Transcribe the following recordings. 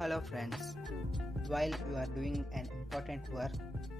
Hello friends. While you are doing an important work,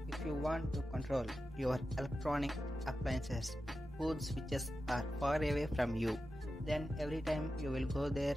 if you want to control your electronic appliances whose switches are far away from you, then every time you will go there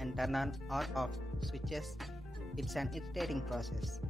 and turn on or off switches, it's an irritating process.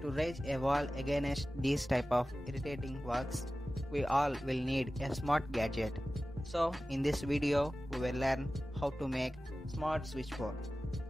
To raise a wall against these type of irritating works, we all will need a smart gadget. So in this video, we will learn how to make smart switchboard.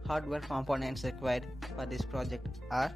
Hardware components required for this project are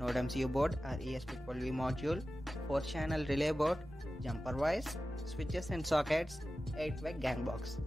Node MCU board or ESP12V module, 4 channel relay board, jumper wires, switches and sockets, 8 way gang box.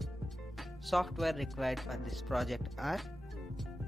Software required for this project are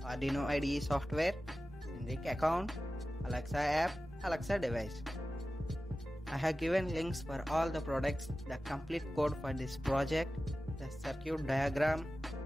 Arduino IDE software, Sinric account, Alexa app, Alexa device. I have given links for all the products, the complete code for this project, the circuit diagram,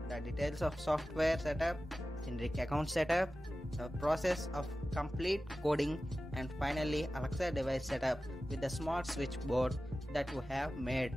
the details of software setup, Sinric account setup, the process of complete coding, and finally Alexa device setup with the smart switchboard that we have made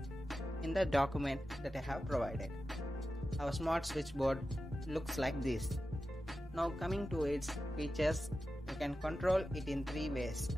in the document that I have provided. Our smart switchboard looks like this. Now coming to its features, you can control it in three ways.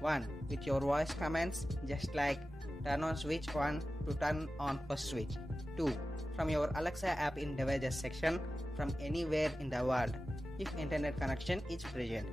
1. With your voice commands just like turn on switch 1 to turn on first switch. 2. From your Alexa app in devices section from anywhere in the world if internet connection is present.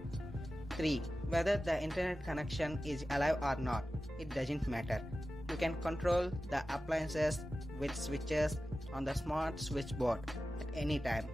3. Whether the internet connection is alive or not, it doesn't matter. You can control the appliances with switches on the smart switchboard at any time.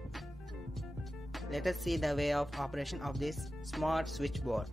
Let us see the way of operation of this smart switchboard.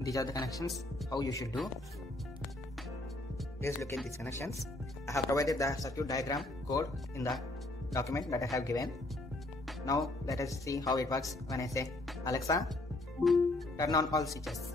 These are the connections, how you should do. Please look at these connections. I have provided the circuit diagram code in the document that I have given. Now let us see how it works when I say Alexa, turn on all switches.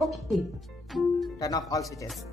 Okay. Turn off all switches.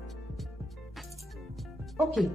Okay.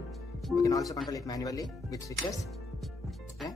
You can also control it manually with switches. Okay.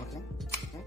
Okay. Okay.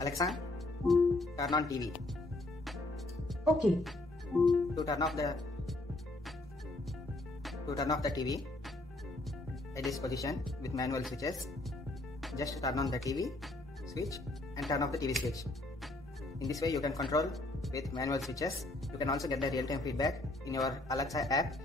Alexa, turn on TV. Okay. To turn off the to turn off the TV at this position with manual switches, just turn on the TV switch and turn off the TV switch. In this way, you can control with manual switches. You can also get the real-time feedback in your Alexa app,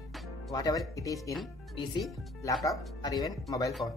whatever it is in PC, laptop, or even mobile phone.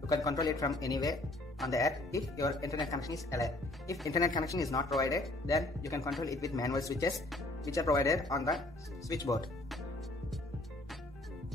You can control it from anywhere on the app if your internet connection is alive. If internet connection is not provided, then you can control it with manual switches, which are provided on the switchboard.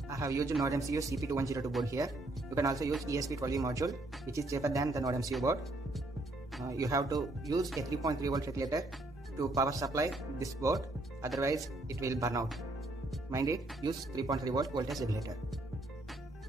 I have used NodeMCU CP2102 board here. You can also use ESP12V module, which is cheaper than the Node MCU board. Uh, you have to use a 3.3 volt regulator to power supply this board, otherwise it will burn out. Mind it, use 3.3 volt voltage regulator.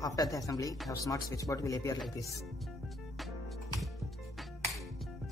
After the assembly, our smart switchboard will appear like this.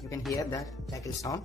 You can hear that cycle sound.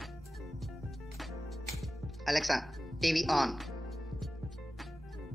Alexa, TV on.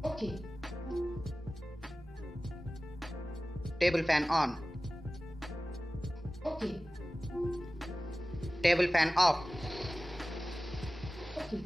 Okay. Table fan on. Okay. Table fan off. Okay.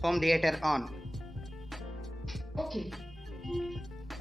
Home theater on. Okay.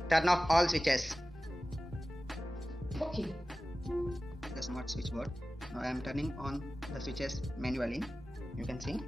Turn off all switches. Okay. The smart switchboard. Now I am turning on the switches manually. You can see.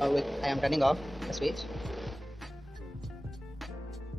Uh, now with I am turning off the switch.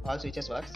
All switches works.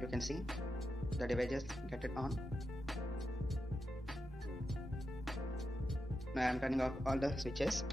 You can see the devices get it on. Now I am turning off all the switches.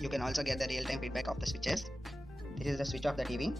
You can also get the real-time feedback of the switches. This is the switch of the TV.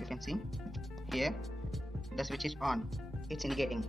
You can see here the switch is on. It's indicating.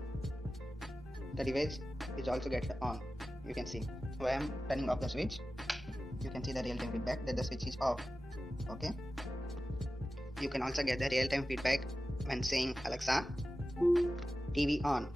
The device is also get on. You can see. So I am turning off the switch. You can see the real-time feedback that the switch is off. Okay. You can also get the real-time feedback when saying Alexa, TV on.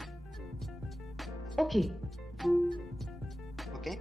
Okay. Okay.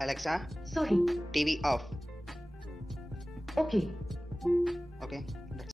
Alexa, Sorry. TV off. Okay. Okay.